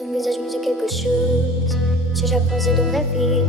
Ton visage me dit quelque chose. Déjà croisé dans la vie.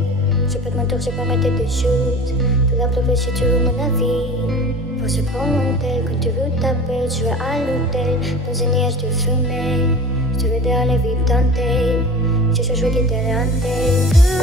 Je peux te mentir, j'ai pas arrêté de choses. Tout la si tu veux mon avis. Pour se prendre mon tel, quand tu veux t'appeler, je vais à l'hôtel. Dans un nuage de fumée. Je veux dire la vie tentée. J'ai cherché qui t'es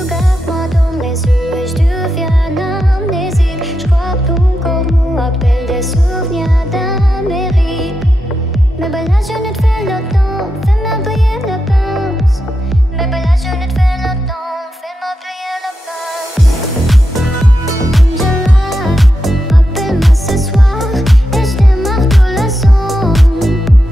Regarde-moi dans les yeux je deviens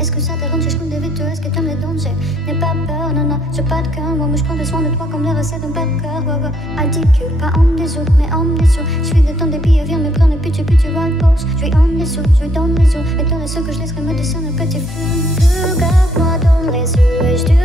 Est-ce que ça t'arrange, je compte des vite, est-ce que t'aimes les dangers N'aie pas peur, non, non, j'ai pas de cœur, moi, mais je prends soin de toi comme les recettes d'un cœur, ouais, ouais. Addict, pas en dessous, mais en dessous. Je suis temps des billets, viens me prendre, puis tu, puis tu vois le poste. Je suis en dessous, je suis dans les eaux, et dans les seaux que je laisserai me descendre un petit flou. Regarde-moi dans les yeux et je